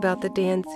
about the dance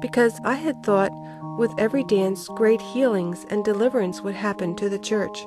because I had thought with every dance great healings and deliverance would happen to the church.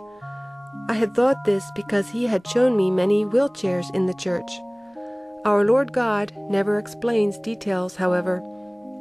I had thought this because he had shown me many wheelchairs in the church. Our Lord God never explains details, however.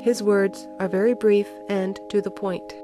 His words are very brief and to the point.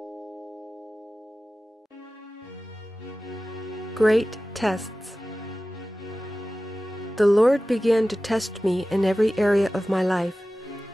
Great Tests The Lord began to test me in every area of my life.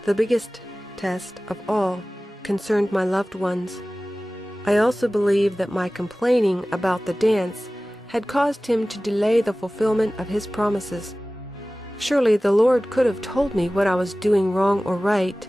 The biggest test of all concerned my loved ones. I also believe that my complaining about the dance had caused him to delay the fulfillment of his promises. Surely the Lord could have told me what I was doing wrong or right,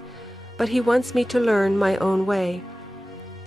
but He wants me to learn my own way.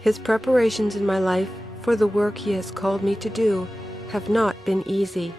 His preparations in my life for the work He has called me to do have not been easy.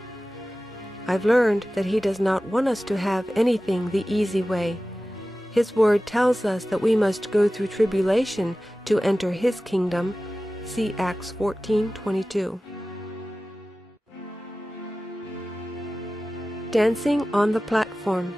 I've learned that He does not want us to have anything the easy way. His word tells us that we must go through tribulation to enter His kingdom. See Acts 14:22. Dancing on the Platform.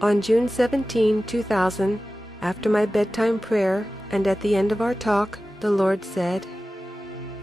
On June 17, 2000, after my bedtime prayer and at the end of our talk, the Lord said,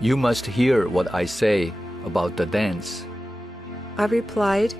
You must hear what I say about the dance. I replied,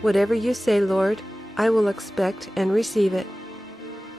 Whatever you say, Lord, I will expect and receive it.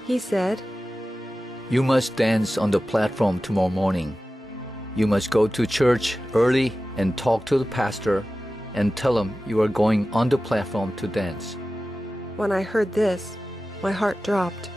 He said, You must dance on the platform tomorrow morning. You must go to church early and talk to the pastor and tell him you are going on the platform to dance. When I heard this, my heart dropped,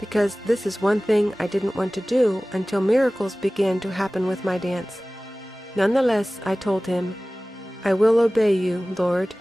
because this is one thing I didn't want to do until miracles began to happen with my dance. Nonetheless, I told him, I will obey you, Lord.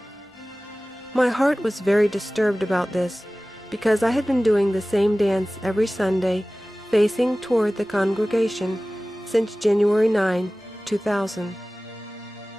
My heart was very disturbed about this, because I had been doing the same dance every Sunday, facing toward the congregation, since January 9, 2000.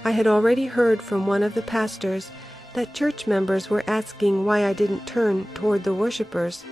I had already heard from one of the pastors that church members were asking why I didn't turn toward the worshippers.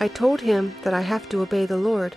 I told him that I have to obey the Lord.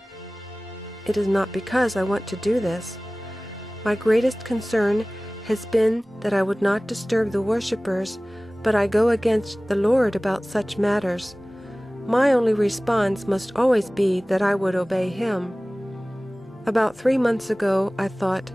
It is not because I want to do this. My greatest concern has been that I would not disturb the worshippers, but I go against the Lord about such matters. My only response must always be that I would obey Him. About three months ago, I thought,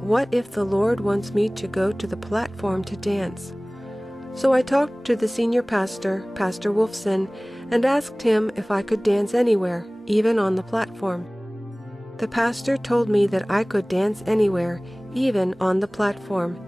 what if the Lord wants me to go to the platform to dance? So I talked to the senior pastor, Pastor Wolfson, and asked him if I could dance anywhere, even on the platform. The pastor told me that I could dance anywhere, even on the platform.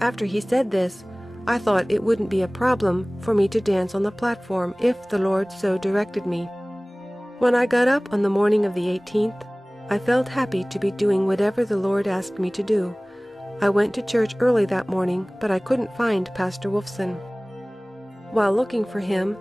After he said this, I thought it wouldn't be a problem for me to dance on the platform if the Lord so directed me. When I got up on the morning of the 18th, I felt happy to be doing whatever the Lord asked me to do. I went to church early that morning, but I couldn't find Pastor Wolfson. While looking for him,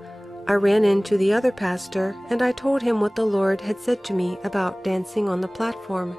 I ran into the other pastor and I told him what the Lord had said to me about dancing on the platform.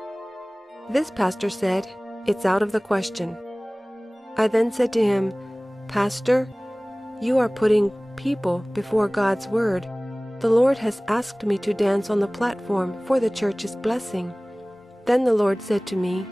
This pastor said, It's out of the question. I then said to him, Pastor, you are putting people before God's word. The Lord has asked me to dance on the platform for the church's blessing. Then the Lord said to me,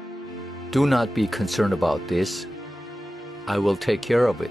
Do not be concerned about this. I will take care of it.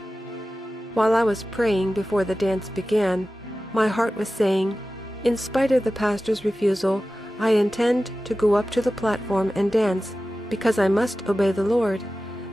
While I was praying before the dance began, my heart was saying, In spite of the pastor's refusal, I intend to go up to the platform and dance, because I must obey the Lord,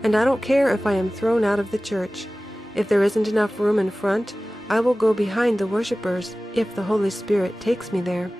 and I don't care if I am thrown out of the church. If there isn't enough room in front, I will go behind the worshippers if the Holy Spirit takes me there.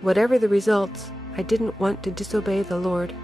Whatever the results, I didn't want to disobey the Lord.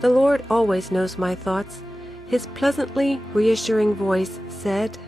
The Lord always knows my thoughts. His pleasantly reassuring voice said,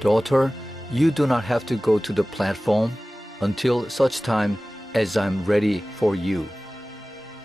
Daughter, you do not have to go to the platform until such time as I'm ready for you.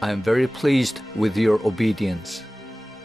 I am very pleased with your obedience.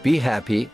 Be happy.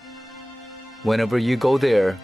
Whenever you go there,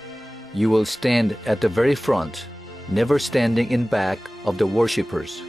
you will stand at the very front, never standing in back of the worshippers.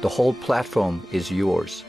The whole platform is yours.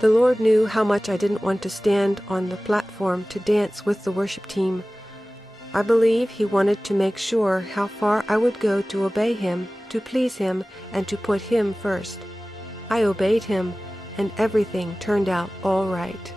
The Lord knew how much I didn't want to stand on the platform to dance with the worship team. I believe He wanted to make sure how far I would go to obey Him, to please Him, and to put Him first. I obeyed Him, and everything turned out all right.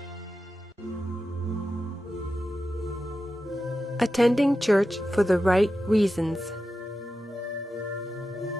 Attending church for the right reasons.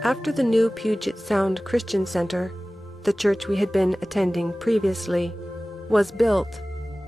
After the new Puget Sound Christian Center, the church we had been attending previously, was built,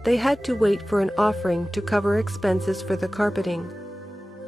they had to wait for an offering to cover expenses for the carpeting.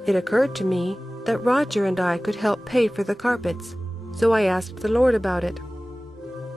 It occurred to me that Roger and I could help pay for the carpets, so I asked the Lord about it.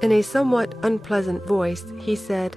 In a somewhat unpleasant voice, he said,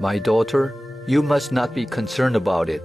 My daughter, you must not be concerned about it.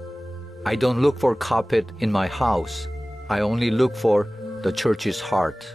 I don't look for carpet in my house. I only look for the church's heart.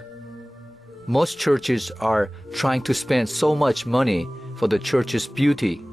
Most churches are trying to spend so much money for the church's beauty,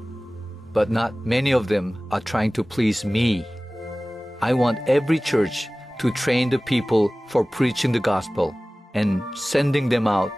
but not many of them are trying to please me. I want every church to train the people for preaching the gospel and sending them out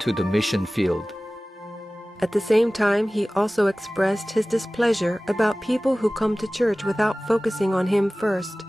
to the mission field. At the same time, he also expressed his displeasure about people who come to church without focusing on him first.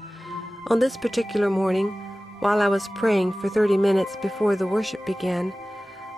On this particular morning, while I was praying for 30 minutes before the worship began,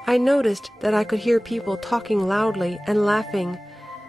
I noticed that I could hear people talking loudly and laughing.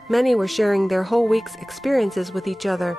Many were sharing their whole week's experiences with each other.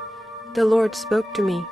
The Lord spoke to me.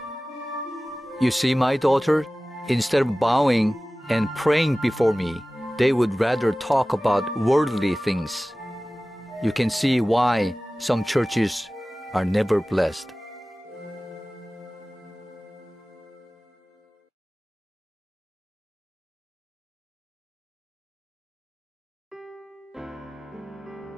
You see, my daughter, instead of bowing and praying before me, they would rather talk about worldly things. You can see why some churches are never blessed.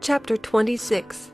Chapter 26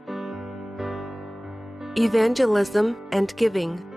Evangelism and Giving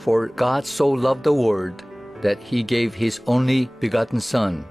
For God so loved the world that he gave his only begotten Son,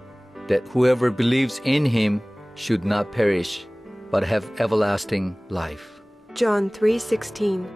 that whoever believes in him should not perish, but have everlasting life. John 3:16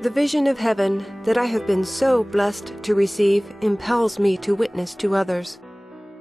The vision of heaven that I have been so blessed to receive impels me to witness to others.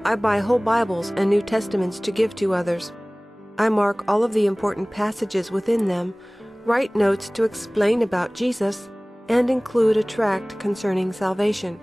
I buy whole Bibles and New Testaments to give to others. I mark all of the important passages within them, write notes to explain about Jesus, and include a tract concerning salvation.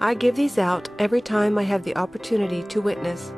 I give these out every time I have the opportunity to witness.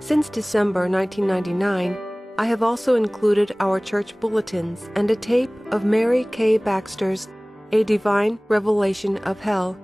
Since December 1999, I have also included our church bulletins and a tape of Mary K. Baxter's A Divine Revelation of Hell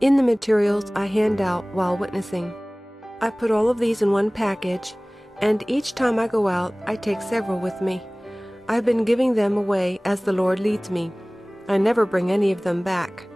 in the materials I hand out while witnessing. I put all of these in one package, and each time I go out, I take several with me. I've been giving them away as the Lord leads me. I never bring any of them back.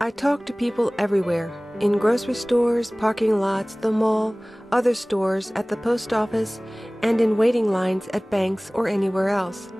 I talk to people everywhere in grocery stores, parking lots, the mall, other stores, at the post office, and in waiting lines at banks or anywhere else.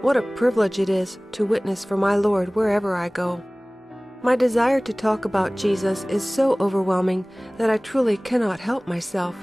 What a privilege it is to witness for my Lord wherever I go. My desire to talk about Jesus is so overwhelming that I truly cannot help myself.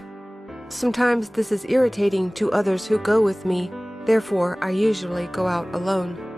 Sometimes this is irritating to others who go with me, therefore, I usually go out alone.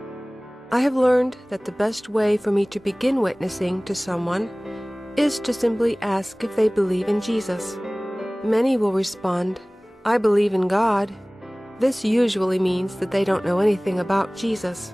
I have learned that the best way for me to begin witnessing to someone is to simply ask if they believe in Jesus. Many will respond, I believe in God. This usually means that they don't know anything about Jesus.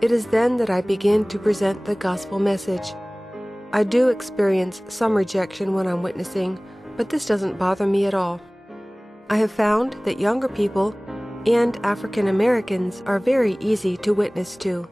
It is then that I begin to present the gospel message. I do experience some rejection when I'm witnessing, but this doesn't bother me at all. I have found that younger people and African Americans are very easy to witness to.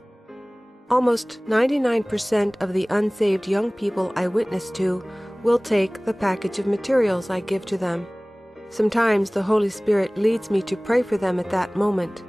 Almost 99% of the unsaved young people I witness to will take the package of materials I give to them. Sometimes the Holy Spirit leads me to pray for them at that moment.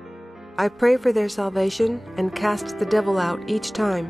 I pray for their salvation and cast the devil out each time.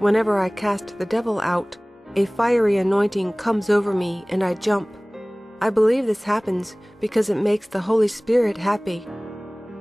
Whenever I cast the devil out, a fiery anointing comes over me and I jump. I believe this happens because it makes the Holy Spirit happy.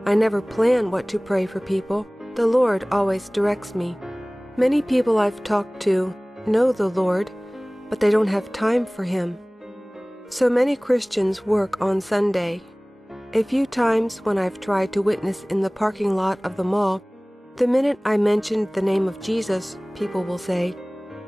I never plan what to pray for people. The Lord always directs me. Many people I've talked to know the Lord, but they don't have time for Him. So many Christians work on Sunday. A few times when I've tried to witness in the parking lot of the mall, the minute I mentioned the name of Jesus, people will say,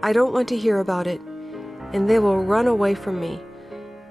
I don't want to hear about it, and they will run away from me.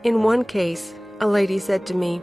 In one case, a lady said to me,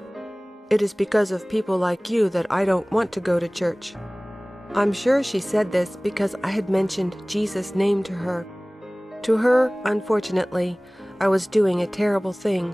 It is because of people like you that I don't want to go to church. I'm sure she said this because I had mentioned Jesus' name to her. To her, unfortunately, I was doing a terrible thing.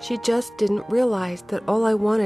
She just didn't realize that all I wanted